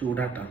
ചൂടാട്ടാ.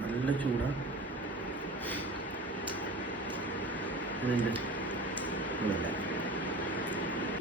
നല്ല ചൂടാ.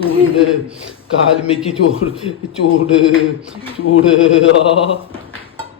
ചൂട്. കാൽമയ്ക്ക് ചൂട്. ചൂട്. ചൂട്. ആ.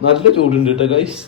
നല്ല ചൂടുണ്ട് കേട്ടോ ഗൈസ്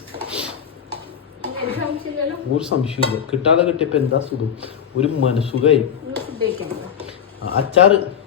ഒരു സംശയമില്ല കിട്ടാതെ കിട്ടിയപ്പോ എന്താ സുഖം? ഒരു മനസ്സുഖായി. ആ, അച്ചാറ്.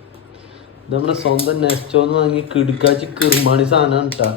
ഇത് നമ്മുടെ സ്വന്തം നെസ്റ്റോന്ന് വാങ്ങി കിടുക്കാച്ചി കിർമാണി സാധനം കേട്ടാ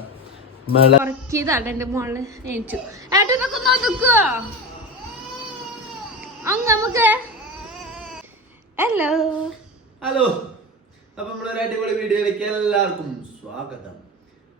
മെള ഉറക്കിയതാണ് എന്റെ മോൾ എണീച്ചു ഏട്ടനൊക്കെ നോക്കോ. അങ്ങ് നമുക്ക് ഹലോ ഹലോ അപ്പൊ നമ്മളൊരു അടിപൊളി വീഡിയോയിലേക്ക് എല്ലാവർക്കും സ്വാഗതം.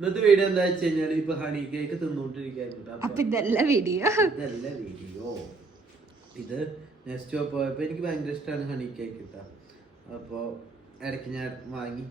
ഇന്നത്തെ വീഡിയോ എന്താ വെച്ച് കഴിഞ്ഞാൽ ഇപ്പൊ ഹണി കേക്ക് തിന്നോണ്ടിരിക്കുന്നു ഇതല്ല വീഡിയോ. ഇതല്ല വീഡിയോ. ഇത് നെക്സ്റ്റ് പോയപ്പോ എനിക്ക് ഭയങ്കര ഇഷ്ടമാണ് ഹണി കേക്ക് കിട്ടാ അപ്പോ ഇടയ്ക്ക് ഞാൻ വാങ്ങി.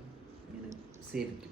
ഇങ്ങനെ സേവിക്കും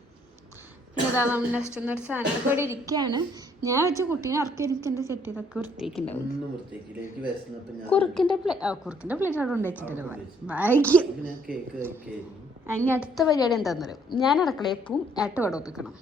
നെക്സ്റ്റ് എന്നൊരു സാധനം. ഇവിടെ ഇരിക്കുകയാണ് ഞാൻ വെച്ച കുട്ടീനെ ഇറക്കി എനിക്ക് സെറ്റ് ചെയ്തൊക്കെ വൃത്തിയാക്കിണ്ടാവും ഒന്നും വൃത്തിയാക്കില്ല എനിക്ക് വിശന്നപ്പോ ഞാൻ കുറുക്കിന്റെ പ്ലേറ്റ് കുറുക്കിന്റെ പ്ലേറ്റ് അവിടെ കൊണ്ട് വെച്ചിട്ടല്ലോ ഭാഗ്യം. അപ്പൊ ഞാൻ കേക്ക് കഴിക്കായിരുന്നു. ഇനി അടുത്ത പരിപാടി എന്താന്ന് പറയും ഞാൻ അടുക്കളയിൽ പോവും ഏട്ട ഇവിടെ ഒപ്പിക്കണം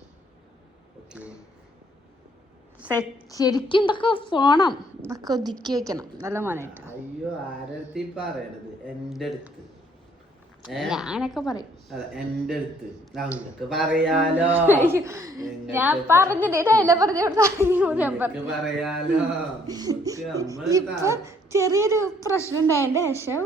ഓക്കെ ശരിക്കും ഇതൊക്കെ പോണം. ഇതൊക്കെ ഒതുക്കി വെക്കണം. നല്ല മോനായിട്ട്. അയ്യോ ആരടുത്ത് പറയണത്? എന്റെ അടുത്ത്. ഞാനൊക്കെ പറയും. അല്ല എന്റെ അടുത്ത്. പറയാലോ. ഞാൻ പറഞ്ഞില്ല? ഇതല്ല പറഞ്ഞു പറയാലോ. ഇപ്പൊ ചെറിയൊരു പ്രശ്നം ഉണ്ടായതിന്റെ ശേഷം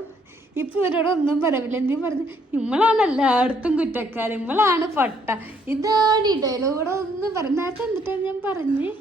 ഇപ്പൊ ഇവരോട് ഒന്നും പറയില്ല എന്തെങ്കിലും പറഞ്ഞു? നിങ്ങളാണ് എല്ലായിടത്തും കുറ്റക്കാർ നിങ്ങളാണ് പട്ട. ഇതാണ് ഈ ഇവിടെ ഒന്നും പറഞ്ഞു നേരത്തെ എന്നിട്ടാണ് ഞാൻ പറഞ്ഞ്?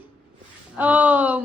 ഓ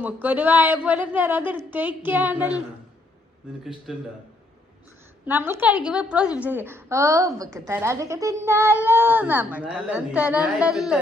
മുക്കൊരു വായ പോലെ തരാതിരുത്തേക്കാണല്ലോ എടുത്ത് വെക്കാണ്ടല്ലോ നിനക്ക് ഇഷ്ടണ്ടാ? നമ്മൾ കഴിക്കുമ്പോ എപ്പോഴും ചോദിച്ചു ഓ നമുക്ക് തരാതൊക്കെ തിന്നാലോ നമുക്കൊന്നും തരണ്ടല്ലോ.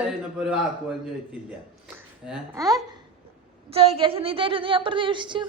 ചോദിക്കാശ നീ തരുമെന്ന് ഞാൻ പ്രതീക്ഷിച്ചു.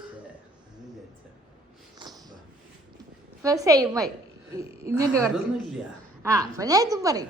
ഇപ്പൊ സെയിം ആയി. പറഞ്ഞു ആ അപ്പൊ ഞാൻ ഇതും പറയും.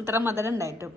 ഇത്ര മധുരം ഉണ്ടായിട്ടും.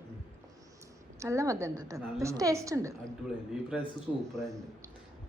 നല്ല മധുരം കേട്ടോ. പക്ഷെ ടേസ്റ്റ് ഉണ്ട്. അടിപൊളിയുണ്ട് ഈ പ്രൈസ് സൂപ്പറായിട്ടുണ്ട്.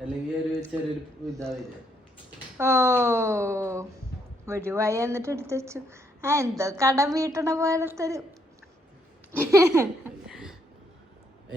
അല്ലെങ്കിൽ ഒരു ചെറിയൊരു ഇതാവില്ല ഓ ഒരു വായ എന്നിട്ട് എടുത്ത് വെച്ചു. ആ എന്തോ കടം വീട്ടണ പോലത്തെ ഒരു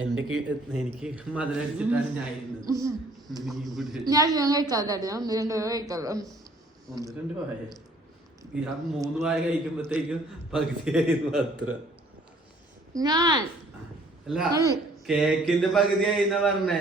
എന്റെ എനിക്ക് മധുരം അടിച്ചിട്ടാണ് ഞാൻ ഞാൻ ഞാൻ കഴിക്കാതെ ഒന്ന് രണ്ട് ഒന്ന് രണ്ട് വായ. ഞാൻ മൂന്ന് വായ കഴിക്കുമ്പോഴത്തേക്കും പകുതിയായിരുന്നു മാത്രം. ഞാൻ അല്ല കേക്കിന്റെ പകുതി ആയിരുന്ന പറഞ്ഞേ.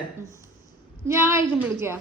ഞാൻ കഴിക്കുമ്പോഴേക്കാ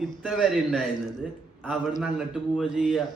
ഇത്ര വരെ ഉണ്ടായിരുന്നത് അവിടുന്ന് അങ്ങോട്ട് പോവുക ചെയ്യാ.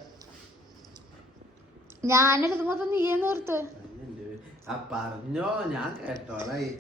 ഞാനെടുക്കുമ്പോ നീയെ നിർത്ത്. ആ പറഞ്ഞോ ഞാൻ കേട്ടോളായി.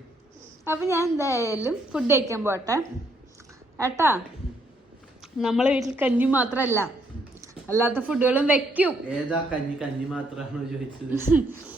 അപ്പൊ ഞാൻ എന്തായാലും ഫുഡ് കഴിക്കാൻ പോട്ടെ. ഏട്ടാ നമ്മളെ വീട്ടിൽ കഞ്ഞി മാത്രല്ല. അല്ലാത്ത ഫുഡുകളും വെക്കും. ഏതാ കഞ്ഞി? കഞ്ഞി മാത്രമാണോ ചോദിച്ചത്?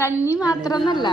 കഞ്ഞി മാത്രമൊന്നല്ല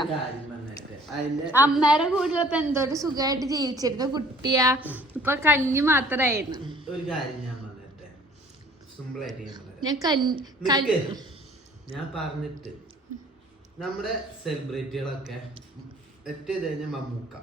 അമ്മേരെ കൂടെ ഇപ്പൊ എന്തോ ഒരു കൂടെയപ്പോ എന്തോരം സുഖമായിട്ട് ജീവിച്ചിരുന്ന കുട്ടിയാ. ഇപ്പൊ കഞ്ഞി മാത്രായിരുന്നു. ഒരു കാര്യം ഞാൻ പറഞ്ഞിട്ടെ. ഞാൻ കഞ്ഞി ഞാൻ പറഞ്ഞിട്ട് നമ്മുടെ സെലിബ്രിറ്റികളൊക്കെ ഏറ്റവും ഇത് കഴിഞ്ഞ മമ്മൂക്ക.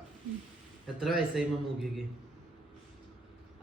എത്ര വയസ്സായി മമ്മൂക്കയ്ക്ക്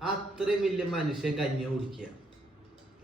അത്രയും വലിയ മനുഷ്യൻ കഞ്ഞി കുടിക്കുക.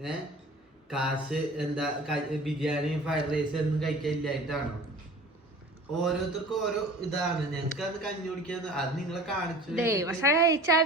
ഏ? കാശ് എന്താ ബിരിയാണിയും ബിരിയാണി ഫ്രൈഡ് റൈസ് ഒന്നും കഴിക്കാനില്ലായിട്ടാണോ ഓരോരുത്തർക്കും ഓരോ ഇതാണ്. ഞങ്ങൾക്ക് അത് കഞ്ഞി കുടിക്കാൻ അത് നിങ്ങളെ കാണിച്ചു പക്ഷെ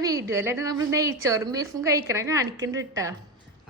വീഡിയോ നമ്മൾ നെയ്ച്ചോറും ബീഫും കഴിക്കണ കാണിക്കണ്ട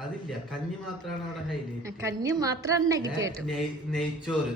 അതില്ല കഞ്ഞി മാത്രമാണ് അവിടെ ഹൈലൈറ്റ് കഞ്ഞി മാത്രമാണ് നെഗറ്റീവ് നെയ്ച്ചോറ്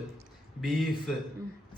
ബീഫ്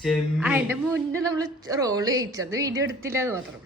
ചെമ്മീൻ. അതിന്റെ മുന്നേ നമ്മൾ റോൾ കഴിച്ചു. അത് വീഡിയോ എടുത്തില്ല അത് മാത്രം.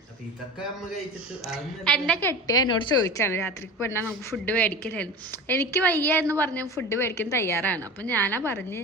എന്റെ കെട്ടിയ എന്നോട് ചോദിച്ചാണ് രാത്രിക്ക് പോന്നാ നമുക്ക് ഫുഡ് മേടിക്കലായിരുന്നു. എനിക്ക് വയ്യ എന്ന് പറഞ്ഞ ഫുഡ് മേടിക്കാൻ തയ്യാറാണ്. അപ്പൊ ഞാനാ പറഞ്ഞ്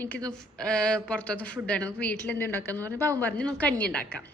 എനിക്കിന്ന് പുറത്തത്തെ ഫുഡാണ് നമുക്ക് വീട്ടിൽ എന്ത് ഉണ്ടാക്കാന്ന് പറഞ്ഞപ്പോ അവൻ പറഞ്ഞു നമുക്ക് കഞ്ഞി ഉണ്ടാക്കാം.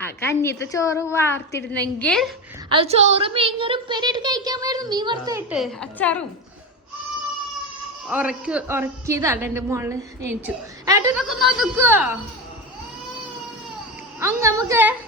ആ കഞ്ഞിത്തെ ചോറ് വാർത്തിരുന്നെങ്കിൽ അത് ചോറ് മീൻകറി ഉപ്പേരിയായിട്ട് കഴിക്കാമായിരുന്നു. മീൻ വറുത്തായിട്ട്. അച്ചാറും. ഉറക്കി ഉറക്കിയതാണ് എന്റെ മോൾ എണിച്ചു. ഏട്ടനൊക്കെ നോക്കുവോ അങ്ങ് നമുക്ക്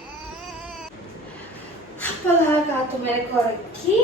അപ്പൊ കാത്തുമേലൊക്കെ കുറക്കി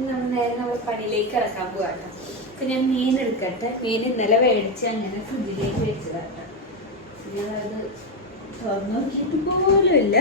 നമ്മൾ നേരെ നമ്മൾ പണിയിലേക്ക് ഇറക്കാൻ പോവാട്ടോ. അപ്പൊ ഞാൻ മീൻ എടുക്കട്ടെ. മീൻ ഇന്നലെ മേടിച്ച് അങ്ങനെ ഫ്രിഡ്ജിലേക്ക് വെച്ചതാട്ടോ അത് തുറന്നു നോക്കിയിട്ട് പോലും ഇല്ല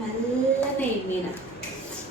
നല്ല നെയ്മീനാ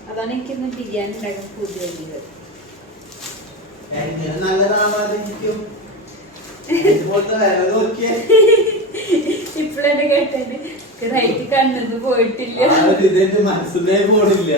അതാണ് എനിക്കിന്ന് ബിരിയാണി ഉണ്ടാക്കാൻ പുതിയ വലിയത് ഇപ്പഴെന്നെ കേട്ടെ മനസ്സിലേ പോണില്ല.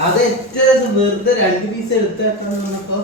അത് ഏറ്റവും വെറുതെ രണ്ട് പീസ് എടുത്തേക്കാന്നപ്പോ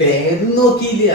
പേര് നോക്കിയില്ല.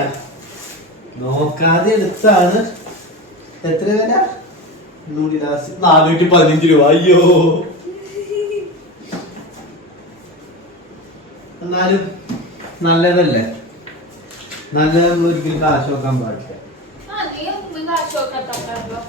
നോക്കാതെ എടുത്താണ്. എത്ര വില? നൂറ്റി നാനൂറ്റി പതിനഞ്ച് രൂപ. അയ്യോ. എന്നാലും നല്ലതല്ലേ? നല്ല ഒരിക്കലും കാശ് നോക്കാൻ പാടില്ല ആ, നീ ഒന്നും കാശൊക്കെ തട്ടാറുണ്ടോ?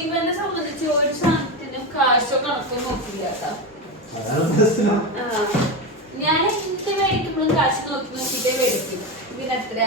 ഇവനെ സംബന്ധിച്ച് ഒരു സാധനത്തിനും കാശോ കണക്കോ നോക്കില്ല കേട്ടോ. ഞാൻ എന്ത് മേടിക്കുമ്പോഴും കാശ് നോക്കി നോക്കിട്ടേ മേടിക്കും. പിന്നെ എത്ര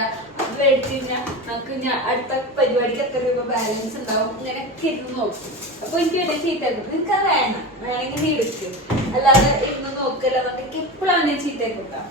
അത് മേടിച്ചു കഴിഞ്ഞാൽ നമുക്ക് ഞാൻ അടുത്ത പരിപാടിക്ക് എത്ര രൂപ ബാലൻസ് ഉണ്ടാവും ഇങ്ങനെയൊക്കെ ഇരുന്ന് നോക്കും. അപ്പൊ എനിക്ക് വേണ്ടി ചീത്ത നിനക്ക് അത് വേണം വേണമെങ്കിൽ നീ എടുക്കും. അല്ലാതെ ഇരുന്ന് നോക്കല്ല എന്നൊക്കെ എപ്പോഴാണ് ഞാൻ ചീത്ത കൂട്ടാം.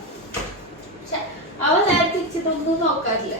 പക്ഷെ അവൻ നേരെ തിരിച്ചിട്ടൊന്നും നോക്കാറില്ല.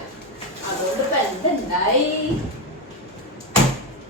അതുകൊണ്ട് ഇപ്പൊ എന്തുണ്ടായി?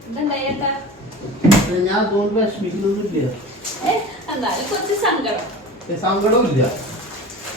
എന്തുണ്ടായി ഏട്ടാ? ഞാൻ അതുകൊണ്ട് വിഷമിക്കുന്നൊന്നുമില്ല. എന്നാലും കുറച്ച് സങ്കടം.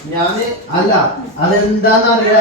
ഞാൻ അല്ല അതെന്താന്ന് അറിയാ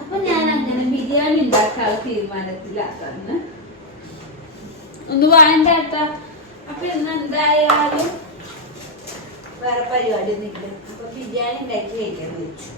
അപ്പൊ ഞാൻ അങ്ങനെ ബിരിയാണി തീരുമാനത്തിലാക്കാന്ന്. ഒന്ന് വേണ്ട ഏട്ടാ അപ്പൊ ഇന്ന് എന്തായാലും വേറെ പരിപാടി ഒന്നുമില്ല അപ്പൊ ബിരിയാണി ഉണ്ടാക്കി കഴിക്കാൻ വിളിച്ചു.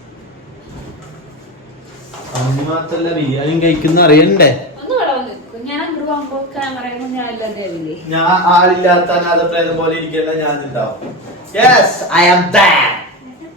അമ്മത്തല്ല ബിരിയാണി കഴിക്കുന്ന അറിയണ്ടേ? ഒന്ന് ഇവിടെ വന്ന് നിൽക്കും. ഞാൻ അങ്ങോട്ട് പോകുമ്പോ ക്യാമറയും ഞാൻ അല്ലേ ഞാൻ ആളില്ലാത്ത അനാഥപ്രേതം പോലെ ഇരിക്കല്ല ഞാൻ ഉണ്ടാവും യെസ് ഐ ആം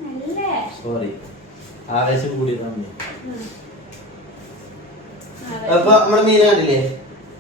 നല്ലേ. സോറി ആവേശം. അപ്പൊ മീൻ കണ്ടില്ലേ?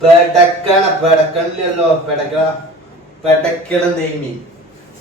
പെടക്കണ പെടക്കണില്ലല്ലോ പെടക്ക പെടക്കണ നെയ്മീൻ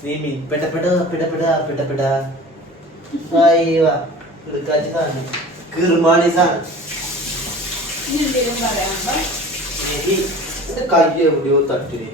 നെയ്മീൻ പെട്ടപ്പെട്ട പെട്ടപ്പെട പെട്ടപ്പെട അയ്യോ എടുക്കാച്ച സാധനം കിർമാണി സാധനം ഇനി എന്തെങ്കിലും പറയാനുണ്ടോ എടി, എന്റെ കൈ എവിടെയോ തട്ടിന്.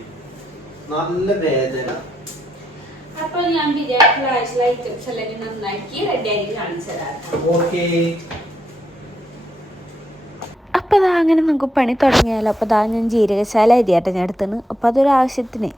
നല്ല വേദന. അപ്പൊ ഞാൻ ആഴ്ചയിലെ ഐറ്റംസ് ഇനി നന്നാക്കി റെഡി ആയി കാണിച്ചു തരാം. ഓക്കേ അപ്പോൾ അതാ അങ്ങനെ നമുക്ക് പണി തുടങ്ങിയാലോ? അപ്പോൾ അതാ ഞാൻ ജീരകശാല അരിയാട്ടെ ഞാൻ എടുത്തത് അപ്പോൾ അതൊരു ആവശ്യത്തിന്.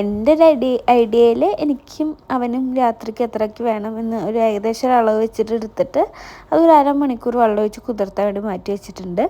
എന്റെ ഒരു ഐഡിയ ഐഡിയയിൽ എനിക്കും അവനും രാത്രിക്ക് എത്രയ്ക്ക് വേണം എന്ന് ഒരു ഏകദേശം ഒരു അളവ് വെച്ചിട്ട് എടുത്തിട്ട് അതൊരു അരമണിക്കൂർ വെള്ളം ഒഴിച്ച് കുതിർത്താൻ വേണ്ടി മാറ്റി വെച്ചിട്ടുണ്ട്.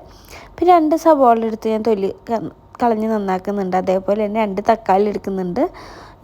പിന്നെ രണ്ട് സവാള എടുത്ത് ഞാൻ തൊല്ലി കളഞ്ഞ് നന്നാക്കുന്നുണ്ട്. അതേപോലെ തന്നെ രണ്ട് തക്കാളി എടുക്കുന്നുണ്ട്.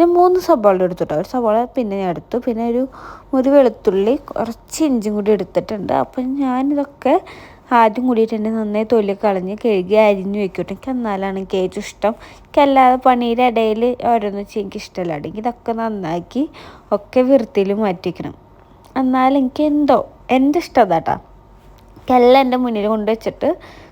ഞാൻ മൂന്ന് സവാള എടുത്തു കേട്ടോ ഒരു സവാള പിന്നെ ഞാൻ എടുത്തു. പിന്നെ ഒരു ഒരു വെളുത്തുള്ളി കുറച്ച് ഇഞ്ചും കൂടി എടുത്തിട്ടുണ്ട്. അപ്പം ഞാനിതൊക്കെ ആദ്യം കൂടിയിട്ട് തന്നെ നന്നായി തൊലി കളഞ്ഞ് കഴുകി അരിഞ്ഞു വെക്കട്ടെ എനിക്ക് എന്നാലാണ് എനിക്ക് ഏറ്റവും ഇഷ്ടം. എനിക്ക് അല്ലാതെ പണിയുടെ ഇടയിൽ ഓരോന്ന് വെച്ചാൽ എനിക്ക് ഇഷ്ടമല്ല. അല്ലെങ്കിൽ ഇതൊക്കെ നന്നാക്കി ഒക്കെ വൃത്തിയിൽ മാറ്റിക്കണം എന്നാലെനിക്ക് എന്തോ എന്റെ ഇഷ്ടം അതാട്ടാ. എല്ലാം എന്റെ മുന്നിൽ കൊണ്ട് വെച്ചിട്ട്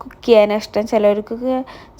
കുക്ക് ചെയ്യാനാണ് ഇഷ്ടം. ചിലവർക്ക്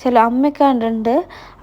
ചില അമ്മയൊക്കെ കണ്ടിട്ടുണ്ട്.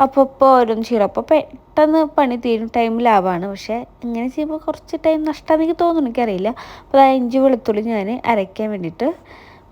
അപ്പോൾ ഇപ്പോൾ ഓരോന്ന് ചെയ്യണം. അപ്പോൾ പെട്ടെന്ന് പണി തീരും ടൈം ലാഭമാണ് പക്ഷേ ഇങ്ങനെ ചെയ്യുമ്പോൾ കുറച്ച് ടൈം നഷ്ടമാണെന്ന് എനിക്ക് തോന്നുന്നു. എനിക്കറിയില്ല. അപ്പോൾ ആ ഇഞ്ചി വെളുത്തുള്ളി ഞാൻ അരയ്ക്കാൻ വേണ്ടിയിട്ട്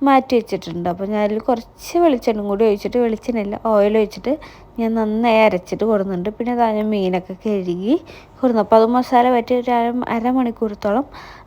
മാറ്റി വെച്ചിട്ടുണ്ട്. അപ്പോൾ ഞാൻ അതിൽ കുറച്ച് വെളിച്ചെണ്ണ കൂടി ഒഴിച്ചിട്ട് വെളിച്ചെണ്ണയില്ല ഓയിൽ ഒഴിച്ചിട്ട് ഞാൻ നന്നായി അരച്ചിട്ട് കൊടുക്കുന്നുണ്ട്. പിന്നെ അതാ ഞാൻ മീനൊക്കെ കഴുകി കൊടുന്നു അപ്പോൾ അത് മസാല പറ്റി ഒരു അര അരമണിക്കൂറത്തോളം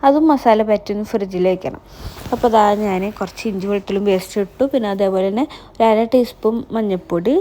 അതും മസാല പറ്റി ഒന്ന് ഫ്രിഡ്ജിൽ വയ്ക്കണം അപ്പോൾ അതാ ഞാൻ കുറച്ച് ഇഞ്ചി വെളുത്തുള്ളും പേസ്റ്റ് ഇട്ടു. പിന്നെ അതേപോലെ തന്നെ ഒരു അര ടീസ്പൂൺ മഞ്ഞൾപ്പൊടി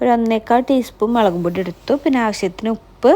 ഒരു ഒന്നേക്കാൾ ടീസ്പൂൺ മുളക് പൊടി എടുത്തു. പിന്നെ ആവശ്യത്തിന് ഉപ്പ്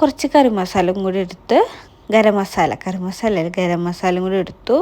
കുറച്ച് കറി മസാലയും കൂടി എടുത്ത് ഗരം മസാല കറി മസാല ഗരം മസാലയും കൂടി എടുത്തു.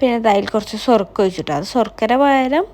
പിന്നെ അതിൽ കുറച്ച് സ്വർക്ക ഒഴിച്ചിട്ട്. അത് സ്വർക്കര പകരം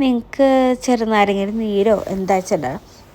നിങ്ങൾക്ക് ചെറുനാരങ്ങയുടെ നീരോ എന്താ വെച്ചാൽ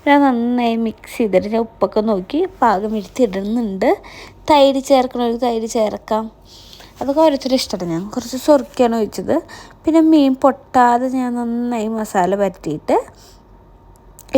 ഞാൻ നന്നായി മിക്സ് ചെയ്തിട്ട് ഞാൻ ഉപ്പൊക്കെ നോക്കി പാകം ഇരുത്തിയിടുന്നുണ്ട് തൈര് ചേർക്കണമെങ്കിൽ തൈര് ചേർക്കാം. അതൊക്കെ ഓരോരുത്തർ ഇഷ്ടമാണ്. ഞാൻ കുറച്ച് സ്വർക്കയാണ് ഒഴിച്ചത്. പിന്നെ മീൻ പൊട്ടാതെ ഞാൻ നന്നായി മസാല പറ്റിയിട്ട്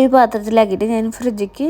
ഈ പാത്രത്തിലാക്കിയിട്ട് ഞാൻ ഫ്രിഡ്ജിക്ക്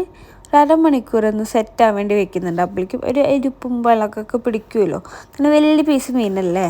ഒരു അരമണിക്കൂർ ഒന്ന് സെറ്റ് ആവാൻ വേണ്ടി വെക്കുന്നുണ്ട്. അപ്പോഴേക്കും ഒരു എരിപ്പും വിളക്കൊക്കെ പിടിക്കുമല്ലോ. അങ്ങനെ വലിയ പീസ് മീനല്ലേ?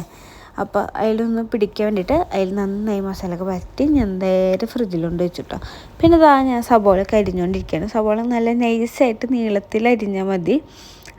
അപ്പോൾ അതിലൊന്ന് പിടിക്കാൻ വേണ്ടിയിട്ട് അതിൽ നന്നായി മസാലയൊക്കെ വരട്ടി ഞാൻ നേരെ ഫ്രിഡ്ജിലുണ്ട് വെച്ചിട്ടോ. പിന്നെ ഇതാ ഞാൻ സബോളയൊക്കെ അരിഞ്ഞുകൊണ്ടിരിക്കുകയാണ് സബോള നല്ല നൈസായിട്ട് നീളത്തിൽ അരിഞ്ഞാൽ മതി.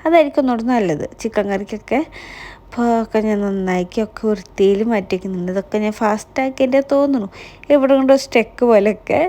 അതായിരിക്കും ഒന്നുകൂടെ നല്ലത്. ചിക്കൻ കറിക്കൊക്കെ അപ്പോൾ ഒക്കെ ഞാൻ നന്നാക്കി ഒക്കെ വൃത്തിയിൽ മാറ്റി വയ്ക്കുന്നുണ്ട് ഇതൊക്കെ ഞാൻ ഫാസ്റ്റാക്കിന്റെ തോന്നുന്നു. എവിടെ കൊണ്ടോ സ്റ്റെക്ക് പോലെയൊക്കെ.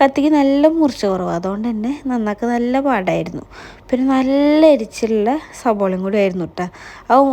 കത്തിക്ക് നല്ല മുറിച്ച് കുറവ്. അതുകൊണ്ട് തന്നെ നന്നാക്കി നല്ല പാടായിരുന്നു. പിന്നെ നല്ല എരിച്ചുള്ള സബോളയും കൂടി ആയിരുന്നു കേട്ടോ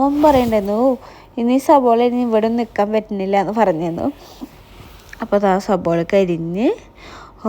ഓൻ പറയണ്ടായിരുന്നു ഇനി സബോള ഇനി ഇവിടെ നിൽക്കാൻ പറ്റുന്നില്ല എന്ന് പറഞ്ഞിരുന്നു. അപ്പോൾ ആ സബോള കരിഞ്ഞ്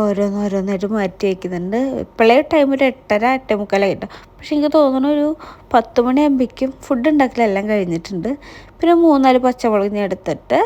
ഓരോന്നോരോന്നായിട്ട് മാറ്റി വയ്ക്കുന്നുണ്ട് ഇപ്പോഴേ ടൈം ഒരു എട്ടര എട്ടേ കേട്ടോ. പക്ഷെ എനിക്ക് തോന്നുന്നു ഒരു പത്ത് മണിയാകുമ്പോഴേക്കും ഫുഡ് ഉണ്ടാക്കലെല്ലാം കഴിഞ്ഞിട്ടുണ്ട്. പിന്നെ മൂന്നാൽ പച്ചമുളക് ഞാൻ എടുത്തിട്ട്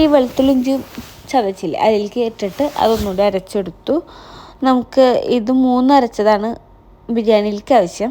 ഈ വെളുത്തുള്ളിഞ്ചും ചതച്ചില്ല അതിലേക്ക് ഇട്ടിട്ട് അതൊന്നുകൂടി അരച്ചെടുത്തു. നമുക്ക് ഇത് മൂന്ന് അരച്ചതാണ് ബിരിയാണിയിലേക്ക് ആവശ്യം.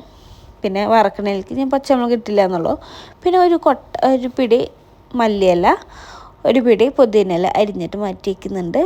പിന്നെ വറക്കണേലേക്ക് ഞാൻ പച്ചമുളക് ഇട്ടില്ല എന്നുള്ളൂ പിന്നെ ഒരു കൊട്ട ഒരു പിടി മല്ലിയില ഒരു പിടി പുതിനയില അരിഞ്ഞിട്ട് മാറ്റിയിരിക്കുന്നുണ്ട്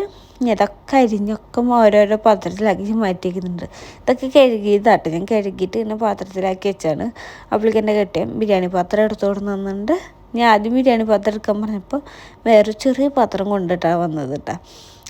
ഇതൊക്കെ അരിഞ്ഞൊക്കെ ഓരോരോ പാത്രത്തിലാക്കി ഞാൻ മാറ്റി വയ്ക്കുന്നുണ്ട് ഇതൊക്കെ കഴുകിയതാട്ടെ. ഞാൻ കഴുകിയിട്ട് ഇങ്ങനെ പാത്രത്തിലാക്കി വെച്ചാണ്. അപ്പോഴേക്ക് എന്റെ കെട്ടിയൻ ബിരിയാണി പാത്രം എടുത്തോട് തന്നിട്ടുണ്ട്. ഞാൻ ആദ്യം ബിരിയാണി പാത്രം എടുക്കാൻ പറഞ്ഞപ്പോൾ വേറെ ചെറിയ പാത്രം കൊണ്ടിട്ടാണ് വന്നത് കേട്ടോ.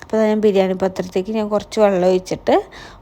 അപ്പോൾ ഞാൻ ബിരിയാണി പാത്രത്തേക്ക് ഞാൻ കുറച്ച് വെള്ളം ഒഴിച്ചിട്ട്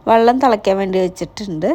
വെള്ളം തിളയ്ക്കാൻ വേണ്ടി വെച്ചിട്ടുണ്ട്.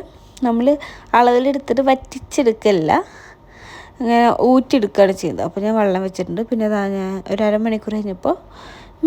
നമ്മൾ അളവിലെടുത്തിട്ട് വറ്റിച്ചെടുക്കല്ല. അങ്ങനെ ഊറ്റിയെടുക്കുകയാണ് ചെയ്യുന്നത് അപ്പോൾ ഞാൻ വെള്ളം വെച്ചിട്ടുണ്ട്. പിന്നെ അതാ ഞാൻ ഒരു അരമണിക്കൂർ കഴിഞ്ഞപ്പോൾ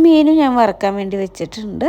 മീനും ഞാൻ വറക്കാൻ വേണ്ടി വെച്ചിട്ടുണ്ട്.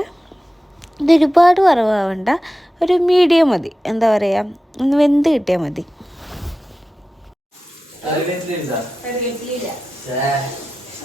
ഇതൊരുപാട് വറവാവണ്ട ഒരു മീഡിയം മതി. എന്താ പറയുക? ഒന്ന് വെന്ത് കിട്ടിയാൽ മതി.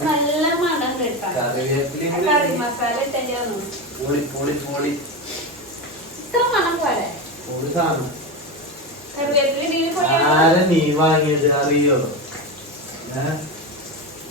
നല്ല മണം കേട്ടോ. മസാല. ഇത്ര മണം പോലെ പൊളി സാധനം. കറിവേപ്പില ഇടയിൽ പൊടിയാണ് ആരാ നീ വാങ്ങിയത്? അറിയോ? ഏ?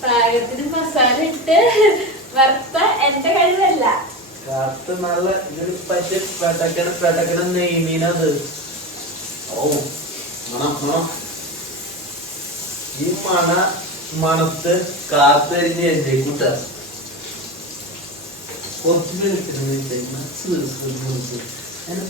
പാകത്തിന് മസാല ഇട്ട് വറുത്ത എന്റെ കഴിവല്ല. കറുത്ത് നല്ല ഇതിൽ പറ്റി പെട്ടക്കണ പെട്ടക്കണ നെയ്മീനത്. ഓ മണം മണം. ഈ മണ മണത്ത് കാത്തരിഞ്ഞ് എന്റെ കൂട്ട വെളുത്തിരുന്ന്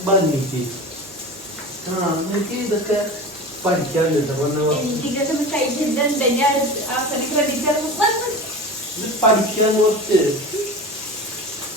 ഭംഗിക്ക്. ആ നിനക്ക് ഇതൊക്കെ ക്രെഡിറ്റ് ഇത് പഠിക്കാൻ കുറച്ച്.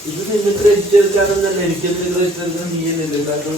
ഇത് നിങ്ങൾ ക്രെഡിറ്റ് എടുക്കാണെന്നല്ല എനിക്കെന്ത് ക്രെഡിറ്റ് എടുക്കാൻ നീ എന്നില്ല കാരണം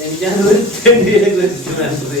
എനിക്കാണ് ഒരു ക്രെഡിറ്റ് വേണ്ടത്.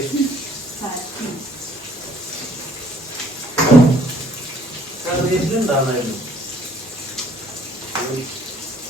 കറിവേപ്പിലുണ്ടാവണായിരുന്നു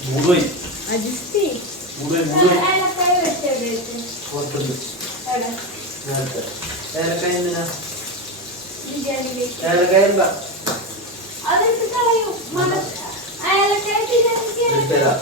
മൂടുപോയി ഏലക്കായ വെച്ചത് പുറത്തുണ്ട്? നേരത്തെ ഏലക്കായ എന്തിനാ ഏലക്കായ എന്താ എടുത്തരാ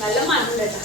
നല്ല മണ്ണുണ്ട് കേട്ടോ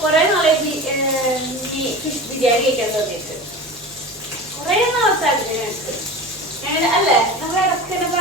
കൊറേ നാളെ ഫിഷ് ബിരിയാണി കഴിക്കാൻ തോന്നിയിട്ട് കൊറേ നാളത്തെ ആഗ്രഹം ഞങ്ങൾ അല്ലേ നമ്മൾ ഇടയ്ക്ക് തന്നെ പറയാറുള്ള കേസ്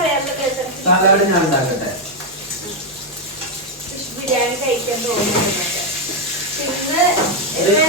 സാലാഡ് ഞാൻ ഉണ്ടാക്കട്ടെ. ഫിഷ് ബിരിയാണി കഴിക്കാൻ തോന്നുന്നുണ്ട്. പിന്നെ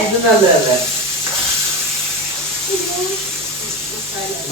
ഇത് നല്ലതല്ലേ?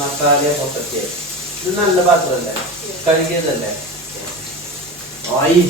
മസാല പൊട്ടത്തിയ. ഇത് നല്ല പാത്രമല്ലേ? കഴുകിയതല്ലേ? ആയി.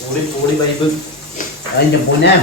കൂടി കൂടി വൈബ് അതിന്റെ പുനെ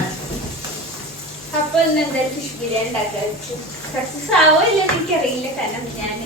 അപ്പൊ ഇന്ന് എന്തായാലും ഫിഷ് ബിരിയാണി ഉണ്ടാക്കാൻ വെച്ചു. സക്സസ് ആവോ ഇല്ല എനിക്കറിയില്ല. കാരണം ഞാൻ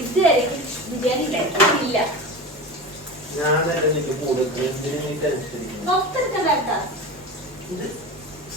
ഇതുവരെ ഫിഷ് ബിരിയാണി ഇല്ല ഞാൻ?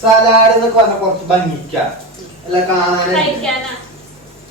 സലാഡ് എന്നൊക്കെ പറഞ്ഞ കുറച്ച് ഭംഗിക്കാം. അല്ല കാണാൻ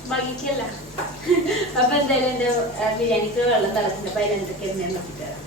ഭംഗിക്കല്ല. അപ്പൊ എന്തായാലും എന്റെ ബിരിയാണിക്ക് വെള്ളം തിളച്ചിട്ടുണ്ട് അപ്പൊ അതിനെന്തൊക്കെ നോക്കിത്തരാം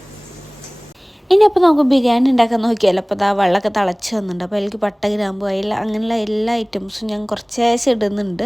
ഇനി അപ്പോൾ നമുക്ക് ബിരിയാണി ഉണ്ടാക്കാൻ നോക്കിയാലോ. അപ്പോൾ ആ വെള്ളമൊക്കെ തിളച്ച് വന്നിട്ടുണ്ട്. അപ്പോൾ അതിലേക്ക് പട്ട ഗ്രാമ്പു അതിൽ അങ്ങനെയുള്ള എല്ലാ ഐറ്റംസും ഞാൻ കുറച്ചേശം ഇടുന്നുണ്ട്.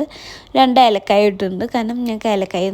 രണ്ട് ഏലക്കായ ഇട്ടിട്ടുണ്ട്. കാരണം ഞങ്ങൾക്ക് ഏലക്കായ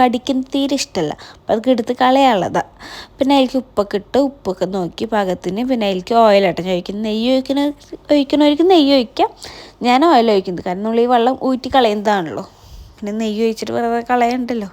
കടിക്കുന്ന തീരെ ഇഷ്ടമല്ല. അപ്പോൾ അതൊക്കെ എടുത്ത് കളയാനുള്ളതാണ് പിന്നെ അതിലേക്ക് ഉപ്പൊക്കെ ഇട്ട് ഉപ്പൊക്കെ നോക്കി പാകത്തിന്. പിന്നെ അതിലേക്ക് ഓയിലാട്ടം ചോദിക്കുന്നത് നെയ്യ് ഒഴിക്കണ ഒഴിക്കണവർക്ക് നെയ്യ് ഒഴിക്കാം. ഞാൻ ഓയിൽ ഒഴിക്കുന്നത്. കാരണം നമ്മൾ ഈ വെള്ളം ഊറ്റി കളയുന്നതാണല്ലോ. പിന്നെ നെയ്യ് ഒഴിച്ചിട്ട് വെറുതെ കളയണ്ടല്ലോ.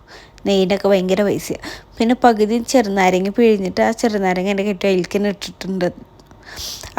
നെയ്യിന്റെ ഒക്കെ ഭയങ്കര പൈസയാണ് പിന്നെ പകുതി ചെറുനാരങ്ങ പിഴിഞ്ഞിട്ട് ആ ചെറുനാരങ്ങ എന്റെ കെട്ടി ഇട്ടിട്ടുണ്ട്.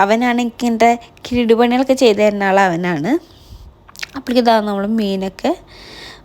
അവനാണ് എനിക്ക് എന്റെ കിടുപണികളൊക്കെ ചെയ്തു തരുന്ന ആൾ അവനാണ് അപ്പോഴേക്കും നമ്മൾ മീനൊക്കെ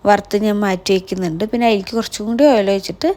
വറുത്ത് ഞാൻ മാറ്റി വയ്ക്കുന്നുണ്ട്. പിന്നെ അതിലേക്ക് കുറച്ചും കൂടി ഓയിൽ ഒഴിച്ചിട്ട്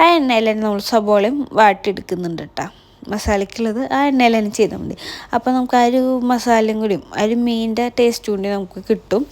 ആ എണ്ണയിൽ തന്നെ നമ്മൾ സബോളയും വാട്ടിയെടുക്കുന്നുണ്ട് കേട്ടോ. മസാലയ്ക്കുള്ളത് ആ എണ്ണയിൽ തന്നെ ചെയ്താൽ മതി. അപ്പോൾ നമുക്ക് ആ ഒരു മസാലയും കൂടിയും ആ ഒരു മീനിന്റെ ടേസ്റ്റ് കൂടി നമുക്ക് കിട്ടും.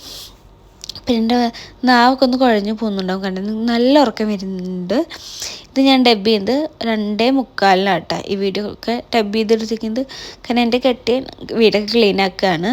പിന്നെ എന്റെ നാവൊക്കെ ഒന്ന് കുഴഞ്ഞു പോകുന്നുണ്ടാവും കണ്ടത് നല്ല ഉറക്കം വരുന്നുണ്ട്. ഇത് ഞാൻ ഡബ് ചെയ്ത് രണ്ടേ മുക്കാലിനാട്ടോ. ഈ വീഡിയോ ഒക്കെ ഡബ് ചെയ്തെടുത്തിരിക്കുന്നത്. കാരണം എന്റെ കെട്ടി വീടൊക്കെ ക്ലീൻ ആക്കുകയാണ്.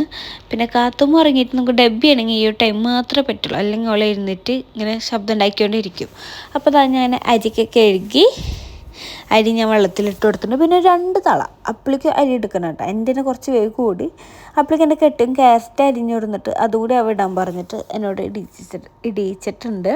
പിന്നെ കാത്തും ഉറങ്ങിയിട്ട് നമുക്ക് ഡബ് ചെയ്യണമെങ്കിൽ ഈ ഒരു ടൈം മാത്രമേ പറ്റുള്ളൂ. അല്ലെങ്കിൽ അവളെ ഇരുന്നിട്ട് ഇങ്ങനെ ശബ്ദം ഉണ്ടാക്കിക്കൊണ്ടിരിക്കും. അപ്പോൾ അതാ ഞാൻ അരിക്കൊക്കെ കഴുകി അരി ഞാൻ വെള്ളത്തിലിട്ട് കൊടുത്തിട്ടുണ്ട്. പിന്നെ രണ്ട് തള. അപ്പിളിക്ക് അരി എടുക്കണം കേട്ടോ. എന്റെ തന്നെ കുറച്ച് വേവ് കൂടി. അപ്പിളിക്ക് എന്റെ കെട്ടും ക്യാരറ്റ് അരിഞ്ഞു കൊടുത്തിട്ട് അതുകൂടി അവ ഇടാൻ പറഞ്ഞിട്ട് എന്നോട് ഇടിച്ചിട്ട് ഇടിയിച്ചിട്ടുണ്ട്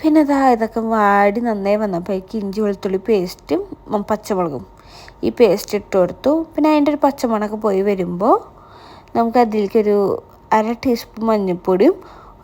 പിന്നെ അതാ ഇതൊക്കെ വാടി നന്നായി വന്നപ്പോഴേക്ക് ഇഞ്ചി വെളുത്തുള്ളി പേസ്റ്റും പച്ചമുളകും ഈ പേസ്റ്റ് ഇട്ട് കൊടുത്തു. പിന്നെ അതിന്റെ ഒരു പച്ചമുളക് പോയി വരുമ്പോൾ നമുക്ക് അതിലേക്കൊരു അര ടീസ്പൂൺ മഞ്ഞൾപ്പൊടിയും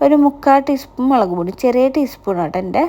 ഒരു മുക്കാൽ ടീസ്പൂൺ മുളക് പൊടി ചെറിയ ടീസ്പൂൺ ആട്ടോ എന്റെ.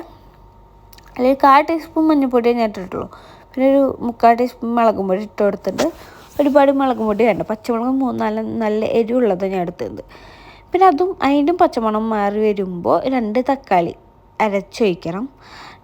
അല്ലെങ്കിൽ കാൽ ടീസ്പൂൺ മഞ്ഞൾപ്പൊടിയേ ഞാൻ ഇട്ടിട്ടുള്ളൂ. പിന്നെ ഒരു മുക്കാൽ ടീസ്പൂൺ മുളകും പൊടി ഇട്ട് കൊടുത്തിട്ട് ഒരുപാട് മുളകും പൊടി വേണ്ട. പച്ചമുളക് മൂന്നാൽ നല്ല എരിവുള്ളത് ഞാൻ എടുത്തത്. പിന്നെ അതും അതിന്റെ പച്ചമണം മാറി വരുമ്പോൾ രണ്ട് തക്കാളി അരച്ചൊഴിക്കണം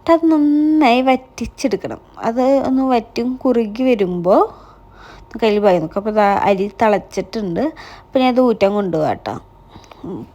എന്നിട്ട് അത് നന്നായി വറ്റിച്ചെടുക്കണം. അത് ഒന്ന് വറ്റും കുറുകി വരുമ്പോൾ കയ്യിൽ പോയി നോക്കും. അപ്പോൾ അരി തിളച്ചിട്ടുണ്ട്. അപ്പോൾ ഞാൻ അത് ഊറ്റാൻ കൊണ്ടുപോകാം കേട്ടോ.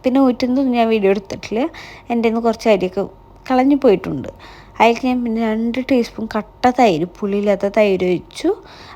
പിന്നെ ഊറ്റുന്നതൊന്നും ഞാൻ വീഡിയോ എടുത്തിട്ടില്ല. എന്റെ നിന്ന് കുറച്ച് അരിയൊക്കെ കളഞ്ഞു പോയിട്ടുണ്ട്. അതിലേക്ക് ഞാൻ പിന്നെ രണ്ട് ടീസ്പൂൺ കട്ട തൈര് പുളിയില്ലാത്ത തൈര് ഒഴിച്ചു.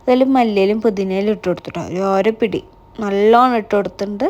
അതിൽ മല്ലിയിലും പുതിനയിലും ഇട്ട് കൊടുത്തിട്ടോ. ഒരു ഓരോ പിടി. നല്ലോണം ഇട്ട് കൊടുത്തിട്ടുണ്ട്.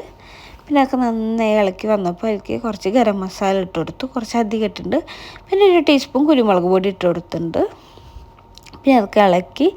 പിന്നെ ഒക്കെ നന്നായി ഇളക്കി വന്നപ്പോൾ അതിലേക്ക് കുറച്ച് ഗരം മസാല ഇട്ട് കൊടുത്തു. കുറച്ച് അധികം ഇട്ടിട്ടുണ്ട്. പിന്നെ ഒരു ടീസ്പൂൺ കുരുമുളക് പൊടി ഇട്ട് കൊടുത്തിട്ടുണ്ട്. പിന്നെ അതൊക്കെ ഇളക്കി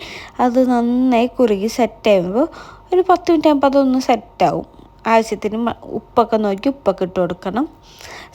അത് നന്നായി കുറുകി സെറ്റ് ആകുമ്പോൾ ഒരു പത്ത് മിനിറ്റ് ആകുമ്പോൾ അതൊന്ന് സെറ്റാവും ആവശ്യത്തിന് ഉപ്പൊക്കെ നോക്കി ഉപ്പൊക്കെ ഇട്ട് കൊടുക്കണം.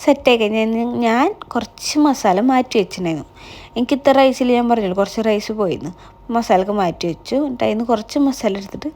സെറ്റായി കഴിഞ്ഞാൽ ഞാൻ കുറച്ച് മസാല മാറ്റി വെച്ചിട്ടുണ്ടായിരുന്നു. എനിക്ക് ഇത്ര റൈസിൽ ഞാൻ പറഞ്ഞല്ലോ? കുറച്ച് റൈസ് പോയിന്ന്. മസാലയൊക്കെ മാറ്റി വെച്ചു. എന്നിട്ട് അതിന് കുറച്ച് മസാല എടുത്തിട്ട്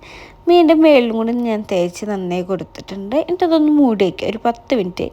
മീന്റെ മേളിലും കൂടി ഞാൻ തേച്ച് നന്നായി കൊടുത്തിട്ടുണ്ട്. എന്നിട്ട് അതൊന്ന് മൂടി വയ്ക്കുക ഒരു പത്ത് മിനിറ്റ്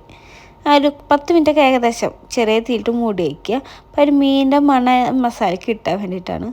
ആ ഒരു പത്ത് മിനിറ്റൊക്കെ ഏകദേശം ചെറിയ തീയിട്ട് മൂടി വയ്ക്കുക അപ്പോൾ ഒരു മീനിന്റെ മണ മസാലയ്ക്ക് കിട്ടാൻ വേണ്ടിയിട്ടാണ്.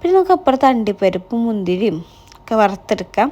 പിന്നെ നമുക്ക് അപ്പുറത്ത് അണ്ടിപ്പരിപ്പും മുന്തിരിയും ഒക്കെ വറുത്തെടുക്കാം.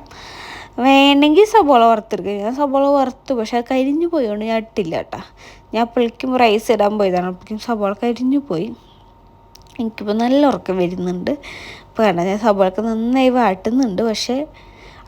വേണമെങ്കിൽ സബോള വറുത്തെടുക്കാം. ഞാൻ സബോള വറുത്തു പക്ഷെ അത് കരിഞ്ഞു പോയതുകൊണ്ട് ഞാൻ ഇട്ടില്ല കേട്ടോ. ഞാൻ അപ്പോഴേക്കും റൈസ് ഇടാൻ പോയതാണ്. അപ്പോഴേക്കും സബോള കരിഞ്ഞു പോയി. എനിക്കിപ്പോൾ നല്ല ഉറക്കം വരുന്നുണ്ട്. ഇപ്പോൾ വേണ്ട ഞാൻ സബോളക്ക് നന്നായി വാട്ടുന്നുണ്ട്. പക്ഷേ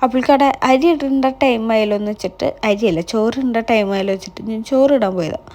അപ്പോഴേക്കവിടെ അരി ഇടേണ്ട ടൈം ആയാലോ എന്ന് വെച്ചിട്ട് അരിയല്ല ചോറ് ഇടേണ്ട ടൈം ആയാലോ വെച്ചിട്ട് ഞാൻ ചോറ് ഇടാൻ പോയതാണ്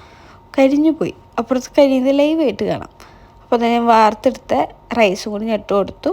കരിഞ്ഞു പോയി. അപ്പുറത്ത് കരിയുന്നത് ലൈവായിട്ട് കാണാം. അപ്പോൾ തന്നെ ഞാൻ വാർത്തെടുത്ത റൈസും കൂടി ഞെട്ട് കൊടുത്തു.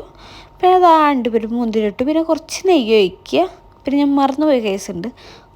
പിന്നെ അത് ആണ്ട് മുന്തിരി ഇട്ടു പിന്നെ കുറച്ച് നെയ്യ് ഒഴിക്കുക. പിന്നെ ഞാൻ മറന്നുപോയ കേസുണ്ട്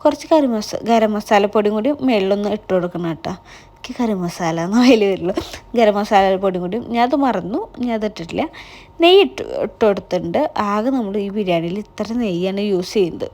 കുറച്ച് കറി മസാല ഗരം മസാലപ്പൊടിയും കൂടി മേളിലൊന്ന് ഇട്ട് കൊടുക്കണം കേട്ടോ. എനിക്ക് കറി മസാല എന്ന് അതിൽ വരുള്ളൂ. ഗരം മസാല പൊടിയും കൂടി. ഞാൻ അത് മറന്നു. ഞാൻ അത് ഇട്ടിട്ടില്ല. നെയ്യ് ഇട്ട് ഇട്ട് കൊടുത്തിട്ടുണ്ട്. ആകെ നമ്മൾ ഈ ബിരിയാണിയിൽ ഇത്ര നെയ്യാണ് യൂസ് ചെയ്യുന്നത്.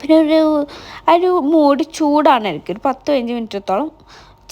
പിന്നെ ഒരു ഒരു മൂടി ചൂടാണ് എനിക്ക്. ഒരു പത്ത് പതിനഞ്ച് മിനിറ്റത്തോളം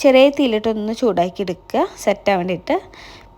ചെറിയ തീയിലിട്ടൊന്ന് ചൂടാക്കി എടുക്കുക. സെറ്റാൻ വേണ്ടിയിട്ട്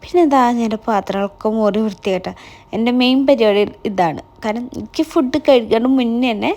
പിന്നെ ഇതാ ഞാൻ പാത്രങ്ങളൊക്കെ മോറി വൃത്തിയായിട്ട എന്റെ മെയിൻ പരിപാടി ഇതാണ്. കാരണം എനിക്ക് ഫുഡ് കഴിക്കേണ്ട മുന്നേ തന്നെ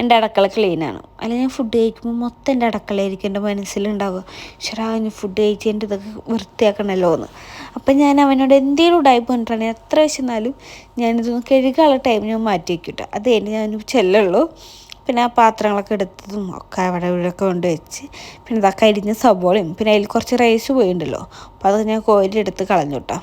എന്റെ അടുക്കള ക്ലീനാണ് അല്ലെങ്കിൽ ഞാൻ ഫുഡ് കഴിക്കുമ്പോൾ മൊത്തം എന്റെ അടുക്കളയായിരിക്കും എന്റെ മനസ്സിലുണ്ടാവുക. ശരാ ഫുഡ് കഴിച്ച് എന്റെ ഇതൊക്കെ വൃത്തിയാക്കണമല്ലോ എന്ന് അപ്പം ഞാൻ അവനോട് എന്തെങ്കിലും ഉണ്ടായി പറഞ്ഞിട്ടാണെങ്കിൽ എത്ര വെച്ചെന്നാലും ഞാനിതൊന്ന് കഴുകാനുള്ള ടൈം ഞാൻ മാറ്റി വയ്ക്കട്ടെ അത് കഴിഞ്ഞ് ഞാൻ ചെല്ലുള്ളൂ പിന്നെ ആ പാത്രങ്ങളൊക്കെ എടുത്തതും ഒക്കെ അവിടെ ഇവിടെയൊക്കെ കൊണ്ട് വെച്ച്. പിന്നെ ഇതൊക്കെ അരിഞ്ഞ സബോളയും പിന്നെ അതിൽ കുറച്ച് റൈസ് പോയിണ്ടല്ലോ. അപ്പോൾ അത് ഞാൻ കോരി എടുത്ത് കളഞ്ഞു കേട്ടോ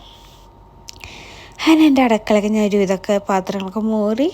അങ്ങനെ എന്റെ അടുക്കളയൊക്കെ ഞാൻ ഒരു ഇതൊക്കെ പാത്രങ്ങളൊക്കെ മോറി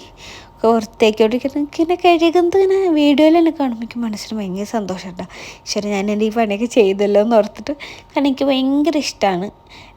എനിക്ക് ഇങ്ങനെ കഴുകുന്നത് ഇങ്ങനെ വീഡിയോയിൽ തന്നെ കാണുമ്പോൾ എനിക്ക് മനസ്സിന് ഭയങ്കര സന്തോഷമുണ്ട് ശരി ഞാൻ എന്റെ ഈ പണിയൊക്കെ ചെയ്തല്ലോ എന്ന് ഓർത്തിട്ട് കാരണം എനിക്ക് ഭയങ്കര ഇഷ്ടമാണ്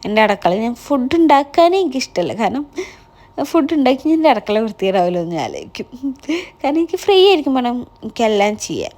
എന്റെ അടുക്കള ഞാൻ ഫുഡ് ഉണ്ടാക്കാനേ എനിക്കിഷ്ടമല്ല കാരണം ഫുഡ് ഉണ്ടാക്കി എന്റെ അടുക്കള വൃത്തികേടാവില്ല എന്ന് ആലോചിക്കും. കാരണം എനിക്ക് ഫ്രീ ആയിരിക്കും വേണം എനിക്കെല്ലാം ചെയ്യാൻ.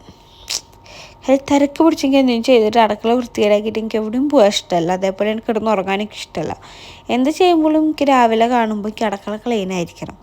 അത് തിരക്ക് പിടിച്ചെങ്കിൽ എന്തെങ്കിലും ചെയ്തിട്ട് അടുക്കള വൃത്തിയിലാക്കിയിട്ട് എനിക്ക് എവിടെയും പോകാൻ ഇഷ്ടമല്ല. അതേപോലെ എനിക്ക് കിടന്ന് ഉറങ്ങാനൊക്കെ ഇഷ്ടമല്ല. എന്ത് ചെയ്യുമ്പോഴും എനിക്ക് രാവിലെ കാണുമ്പോൾ എനിക്ക് അടുക്കള ക്ലീൻ ആയിരിക്കണം.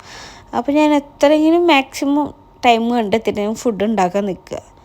അപ്പോൾ ഞാൻ എത്രയെങ്കിലും മാക്സിമം ടൈം കണ്ടെത്തിയിട്ട് ഞാൻ ഫുഡ് ഉണ്ടാക്കാൻ നിൽക്കുക.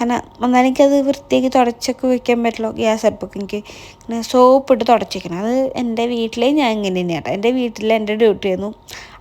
കാരണം എന്നാലും എനിക്കത് വൃത്തിയാക്കി തുടച്ചൊക്കെ വയ്ക്കാൻ പറ്റുള്ളൂ ഗ്യാസ് അടുപ്പൊക്കെ എനിക്ക് ഇങ്ങനെ സോപ്പ് ഇട്ട് തുടച്ച് വെക്കണം അത് എന്റെ വീട്ടിലെ ഞാൻ ഇങ്ങനെ തന്നെയാണ് എന്റെ വീട്ടിലെ എന്റെ ഡ്യൂട്ടി ആയിരുന്നു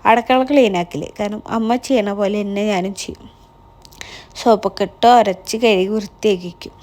അടക്കള ക്ലീൻ ആക്കൽ കാരണം അമ്മ ചെയ്യണ പോലെ എന്നെ ഞാനും ചെയ്യും. സോപ്പൊക്കെ ഇട്ട് ഉരച്ച് കഴുകി വൃത്തിയാക്കി വയ്ക്കും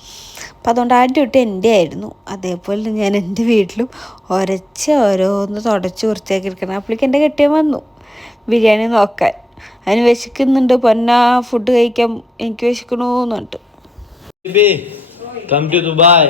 അപ്പം അതുകൊണ്ട് ആ ഡ്യൂട്ടി എന്റെ ആയിരുന്നു. അതേപോലെ ഞാൻ എന്റെ വീട്ടിലും ഉരച്ച് ഓരോന്ന് തുടച്ച് വൃത്തിയാക്കി എടുക്കണം. അപ്പോഴേക്ക് എന്റെ കെട്ടിയാൻ വന്നു. ബിരിയാണി നോക്കാൻ. അതിന് വിശക്കുന്നുണ്ട്. പൊന്നാ ഫുഡ് കഴിക്കാൻ എനിക്ക് വിശക്കണമെന്നുണ്ട് കം ടു ദുബായ്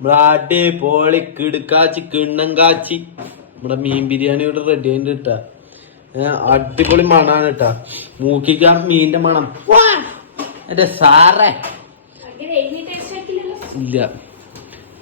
ബ്ലാഡ് പോളി കിടുക്കാച്ചി കിണ്ണം കാച്ചി നമ്മുടെ മീൻ ബിരിയാണി ഇവിടെ റെഡി ആയിട്ട് കിട്ടാ. അടിപൊളി മണാണ് കേട്ടാ. മൂക്കിക്കാൻ മീനിന്റെ മണം! എന്റെ സാറേ. ഇല്ല.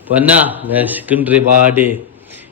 പൊന്ന വിശക്കുണ്ട് പാടി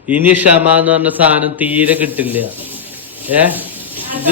ഇനി ക്ഷമ എന്ന് പറഞ്ഞ സാധനം തീരെ കിട്ടില്ല. ഏ? ഇത്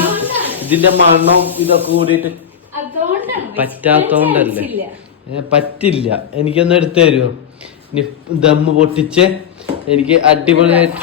ഇതിന്റെ മണം ഇതൊക്കെ കൂടിയിട്ട് പറ്റാത്തോണ്ടല്ലേ പറ്റില്ല. എനിക്കൊന്ന് എടുത്തു തരുമോ ഇനി ദമ്മ് പൊട്ടിച്ച് എനിക്ക് അടിപൊളിയായിട്ട്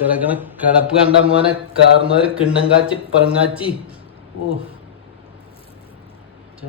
കിടക്കണ കിടപ്പ് കണ്ട മോനെ കാർന്നവര് കിണ്ണം കാച്ചി പറങ്ങാച്ചി ഓ.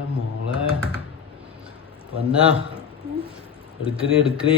മോളെ. പൊന്ന. എടുക്കടി എടുക്കടി.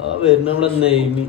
ആ വരുന്ന നമ്മളെ നെയ്മി.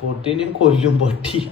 പൊട്ടിനെയും കൊല്ലും പൊട്ടി.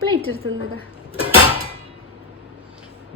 പ്ലേറ്റ് എടുത്തുന്നതാ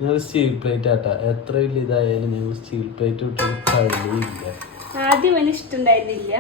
ഞങ്ങൾ സ്റ്റീൽ പ്ലേറ്റ് ആട്ടാ. എത്ര വലിയ ഇതായാലും ഞങ്ങൾ സ്റ്റീൽ പ്ലേറ്റ് വിട്ടൊരു കഴിയില്ല ആദ്യം അവന് ഇഷ്ടമുണ്ടായിരുന്നില്ല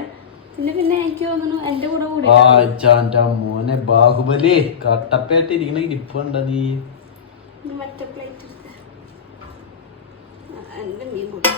പിന്നെ പിന്നെ എനിക്ക് തോന്നുന്നു എന്റെ കൂടെ കൂടി ആ ചാന്റെ മോനെ ബാഹുബലി. കട്ടപ്പയായിട്ട് ഇരിക്കണ ഇരിപ്പുണ്ട നീ. മറ്റേ പ്ലേറ്റ് എന്റെ മീൻ പൊട്ടി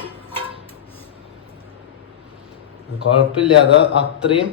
കൊഴപ്പില്ല അത് അത്രയും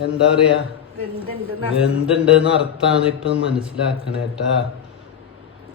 എന്താ പറയാ? വെന്തുണ്ട് എന്തുണ്ടെന്ന് അർത്ഥാണ് ഇപ്പൊ മനസ്സിലാക്കണേട്ടാ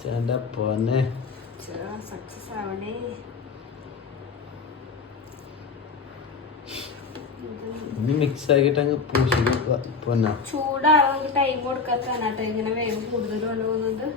ചേന്റെ പോന്നെ. സക്സസ് ആവണേ. ഇനി മിക്സ് ആക്കിയിട്ട് അങ്ങ് പൂശി പൊന്ന. ചൂടാവാൻ ടൈം കൊടുക്കാത്തതാണ് ഇങ്ങനെ വേഗം കൂടുതൽ കൊണ്ടുപോകുന്നത്.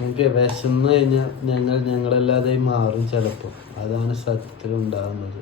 നമുക്ക് വിശന്ന് കഴിഞ്ഞാൽ ഞങ്ങൾ ഞങ്ങളല്ലാതെ മാറും ചിലപ്പോ അതാണ് സത്യത്തിൽ ഉണ്ടാകുന്നത്.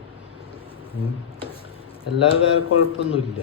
അല്ലാതെ വേറെ കുഴപ്പമൊന്നുമില്ല.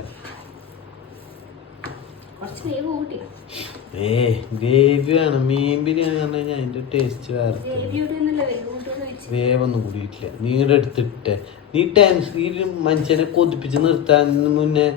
ഏ ഗ്രേവി വേണം. മീൻ ബിരിയാണി പറഞ്ഞു കഴിഞ്ഞാൽ അതിന്റെ ടേസ്റ്റ് വേറെ തന്നെ. ഗ്രേവിയുടെ ഒന്നല്ല വേവ് കൂട്ടുമെന്ന് വെച്ച് വേവൊന്നും കൂടിയിട്ടില്ല. നീയുടെ അടുത്തിട്ടെ നീ ടെൻഷൻ ഈ ഒരു മനുഷ്യനെ കൊതിപ്പിച്ച് നിർത്താൻ മുന്നേ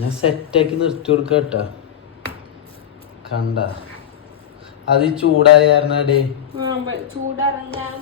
ഞാൻ സെറ്റാക്കി നിർത്തി കൊടുക്കട്ട കേട്ടാ കണ്ട. അത് ചൂടായ കാരണടേ ചൂടാറാൻ ഞാൻ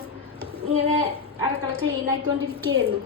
ഇങ്ങനെ അടുക്കള ക്ലീൻ ആക്കിക്കൊണ്ടിരിക്കുകയായിരുന്നു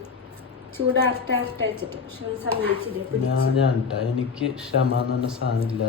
ചൂടാർട്ട് ആർട്ട് വെച്ചിട്ട് പക്ഷെ സമ്മതിച്ചില്ല. എനിക്ക് ക്ഷമ എന്ന് പറഞ്ഞ സാധനം ഇല്ല.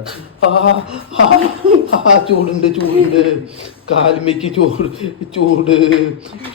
ചൂടുണ്ട് ചൂടുണ്ട്. കാൽമയ്ക്ക് ചൂട് ചൂട്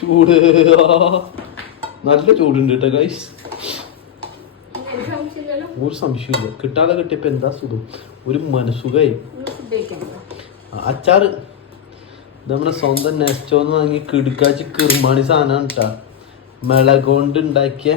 ചൂട്. നല്ല ചൂടുണ്ട് കേട്ടോ ഗൈസ് ഒരു സംശയമില്ല കിട്ടാതെ കിട്ടിയപ്പോ എന്താ സുഖം? ഒരു മനസുഖായി അച്ചാറ്. നമ്മുടെ സ്വന്തം നെസ്റ്റോന്ന് വാങ്ങി കിടുക്കാച്ചി കിർമാണി സാധനം കേട്ടാ മിളകൊണ്ട് ഉണ്ടാക്കിയ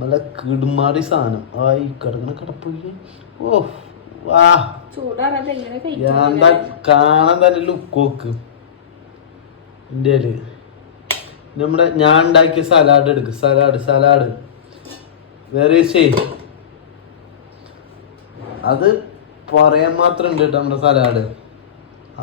നല്ല കിടുമാടി സാധനം. ആയി ഈ കിടക്കണ ഓ വാ. എന്താ കാണാൻ തന്നെ ലുക്കോക്ക് ഇന്ത്യയിൽ. നമ്മുടെ ഞാൻ ഉണ്ടാക്കിയ സലാഡ് എടുക്ക്. സലാഡ് സലാഡ് വേറെ അത് പറയാൻ മാത്രം ഉണ്ട് കേട്ടോ നമ്മുടെ സലാഡ്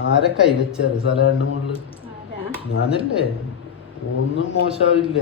ആരെ കൈവച്ചാറ് സലാഡിന്റെ മുകളിൽ ഞാനല്ലേ. ഒന്നും മോശമാവില്ല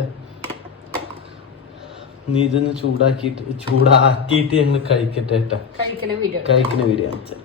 നീ ഇതൊന്ന് ചൂടാക്കിയിട്ട് ചൂടാക്കിയിട്ട് ഞങ്ങൾ കഴിക്കട്ടെ കേട്ടാ കഴിക്കണ വീഡിയോ കഴിക്കണ വീഡിയോ കാണിച്ചാ.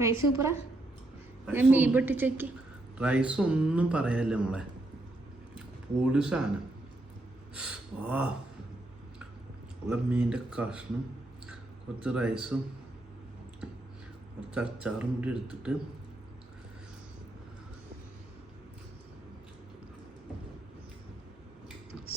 റൈസ് സൂപ്പറാ ഞാൻ മീൻ പൊട്ടിച്ചോക്കി. റൈസ് ഒന്നും പറയാല്ല മോളെ? പൊടി സാധനം ആ മീന്റെ കഷ്ണം കുറച്ച് റൈസും കുറച്ച് അച്ചാറും കൂടി എടുത്തിട്ട്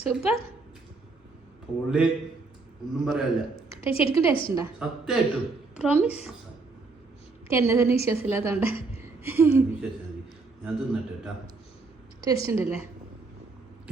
സൂപ്പർ പൊളി ഒന്നും പറയാല്ല ശരിക്കും ടേസ്റ്റ് ഉണ്ടോ? സത്യമായിട്ടും പ്രോമിസ് എന്നെ തന്നെ വിശ്വാസമില്ലാത്തതുകൊണ്ട് ഞാൻ തിന്നിട്ട് കേട്ടാ ടേസ്റ്റ് ഉണ്ടല്ലേ?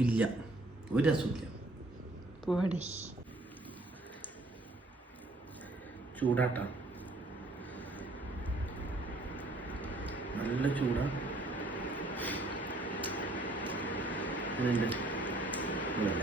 ഇല്ല. ഒരു രസമില്ല പോടി. ചൂടാട്ട. നല്ല ചൂടാ. ഇതുണ്ട്. ഇതല്ല.